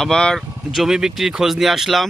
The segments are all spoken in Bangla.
আবার জমি বিক্রির খোঁজ নিয়ে আসলাম।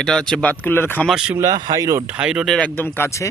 এটা হচ্ছে বাতকুল্লার খামার শিমলা হাই রোড। হাই রোডের একদম কাছে।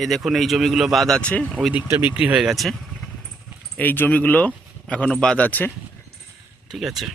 এই দেখুন, এই জমিগুলো বাদ আছে। ওই দিকটা বিক্রি হয়ে গেছে। এই জমিগুলো এখনও বাদ আছে। ঠিক আছে।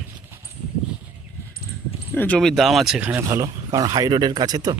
জমির দাম আছে এখানে ভালো, কারণ হাই রোডের কাছে তো।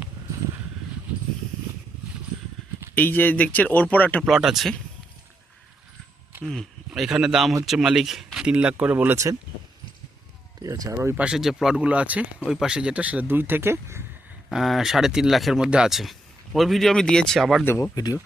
এই যে দেখছেন, ওর পর একটা প্লট আছে। হুম, এখানে দাম হচ্ছে মালিক তিন লাখ করে বলেছেন। ঠিক আছে, আর ওই পাশে যে প্লটগুলো আছে, ওই পাশে যেটা, সেটা দুই থেকে সাড়ে তিন লাখের মধ্যে আছে। ওর ভিডিও আমি দিয়েছি, আবার দেব ভিডিও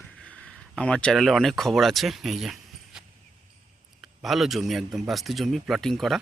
আমার চ্যানেলে অনেক খবর আছে, এই যে। ভালো জমি একদম, বাস্তু জমি প্লটিং করা।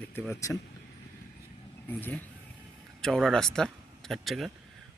দেখতে পাচ্ছেন? এই যে, চওড়া রাস্তা, চার চাকা।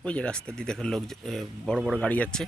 ওই যে রাস্তা দিয়ে দেখেন লোক বড় বড় গাড়ি যাচ্ছে।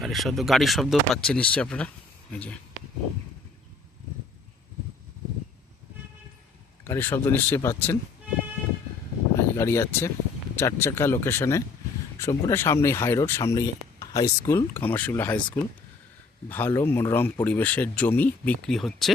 গাড়ির শব্দ গাড়ির শব্দ পাচ্ছেন নিশ্চয়ই আপনারা। এই যে গাড়ির শব্দ নিশ্চয়ই পাচ্ছেন। গাড়ি যাচ্ছে চার চাকা লোকেশনে সম্পূর্ণ সামনেই হাই রোড সামনেই high school commercial high school ভালো, মনোরম পরিবেশের জমি বিক্রি হচ্ছে।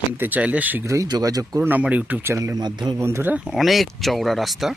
কিনতে চাইলে শীঘ্রই যোগাযোগ করুন আমার ইউটিউব চ্যানেলের মাধ্যমে বন্ধুরা। অনেক চওড়া রাস্তা,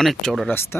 অনেক চওড়া রাস্তা।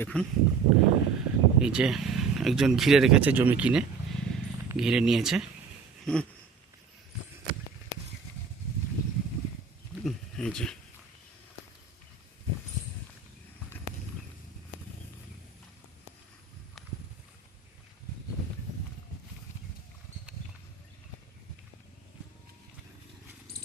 দেখুন, এই যে একজন ঘিরে রেখেছে জমি কিনে, ঘিরে নিয়েছে। এই যে।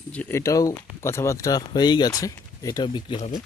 যে এটাও কথাবার্তা হয়েই গেছে, এটাও বিক্রি হবে।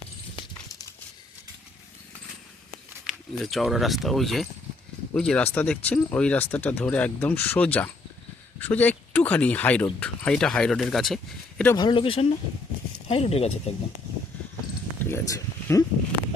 যে চওড়া রাস্তা, ওই যে ওই যে রাস্তা দেখছেন, ওই রাস্তাটা ধরে একদম সোজা। সোজা একটুখানি হাই রোড হাইটা হাই রোডের কাছে। এটা ভালো লোকেশন না? হাই রোডের কাছে একদম। ঠিক আছে। হুম?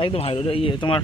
একদম হাই রোড ইয়ে তোমার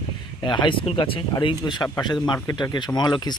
হাই স্কুল কাছে। আর এই পাশে মার্কেট টার্কেট মহালক্ষ্মী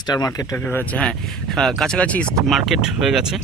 স্টার মার্কেট টার্কেট হয়েছে হ্যাঁ কাছাকাছি মার্কেট হয়ে গেছে।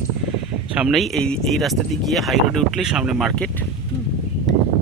সামনেই এই এই রাস্তা দিয়ে গিয়ে হাই রোডে উঠলেই সামনে মার্কেট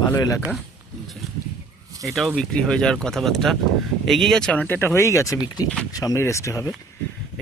ভালো এলাকা। এটাও বিক্রি হয়ে যাওয়ার কথাবার্তা। এগিয়ে গেছে, অনেকটা এটা হয়েই গেছে বিক্রি। সামনেই রেস্টে হবে।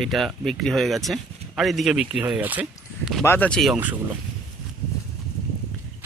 এটা বিক্রি হয়ে গেছে। আর এদিকে বিক্রি হয়ে গেছে। বাদ আছে এই অংশগুলো।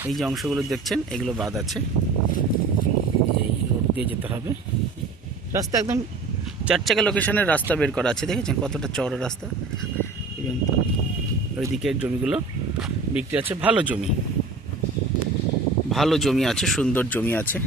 এই যে অংশগুলো দেখছেন, এগুলো বাদ আছে। এই রোড দিয়ে যেতে হবে। রাস্তা একদম চার চাকা লোকেশনের রাস্তা বের করা আছে, দেখেছেন? কতটা চওড়া রাস্তা। ওইদিকে জমিগুলো বিক্রি আছে। ভালো জমি। ভালো জমি আছে, সুন্দর জমি আছে।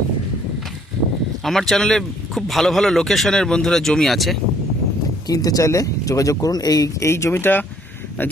আমার চ্যানেলে খুব ভালো ভালো লোকেশনের বন্ধুরা জমি আছে। কিনতে চাইলে যোগাযোগ করুন। এই এই জমিটা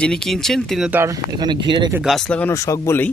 যিনি কিনছেন, তিনি তার এখানে ঘিরে রেখে গাছ লাগানোর শখ বলেই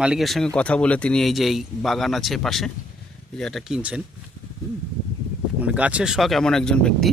মালিকের সঙ্গে কথা বলে তিনি এই যে এই বাগান আছে পাশে, এই জায়গাটা কিনছেন। মানে গাছের শখ এমন একজন ব্যক্তি,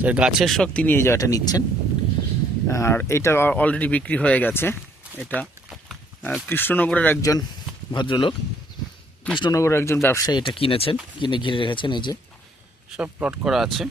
যার গাছের শখ তিনি এই জায়গাটা নিচ্ছেন। আর এটা অলরেডি বিক্রি হয়ে গেছে। এটা কৃষ্ণনগরের একজন ভদ্রলোক। কৃষ্ণনগরের একজন ব্যবসায়ী এটা কিনেছেন, কিনে ঘিরে রেখেছেন, এই যে সব প্লট করা আছে।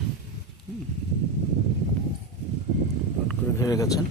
ঘিরে রেখেছেন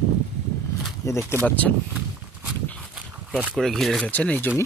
যে দেখতে পাচ্ছেন? প্লট করে ঘিরে রেখেছেন এই জমি।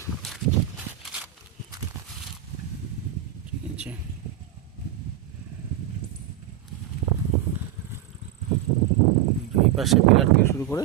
পাশে পিলার থেকে শুরু করে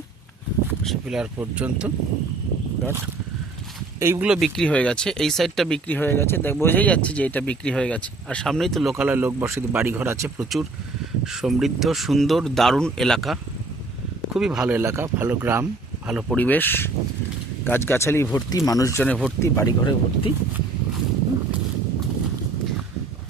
পাশে পিলার পর্যন্ত প্লট। এইগুলো বিক্রি হয়ে গেছে। এই সাইডটা বিক্রি হয়ে গেছে। দেখ, বোঝাই যাচ্ছে যে এটা বিক্রি হয়ে গেছে। আর সামনেই তো লোকালয় লোক বসতি বাড়িঘর আছে প্রচুর। সমৃদ্ধ, সুন্দর, দারুণ এলাকা। খুবই ভালো এলাকা, ভালো গ্রাম, ভালো পরিবেশ। গাছগাছালি ভর্তি, মানুষজনে ভর্তি, বাড়িঘরে ভর্তি।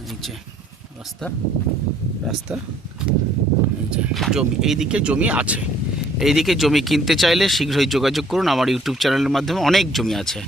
নিচে রাস্তা রাস্তা। এই যে জমি এইদিকে জমি আছে। এইদিকে জমি কিনতে চাইলে শীঘ্রই যোগাযোগ করুন। আমার ইউটিউব চ্যানেলের মাধ্যমে অনেক জমি আছে।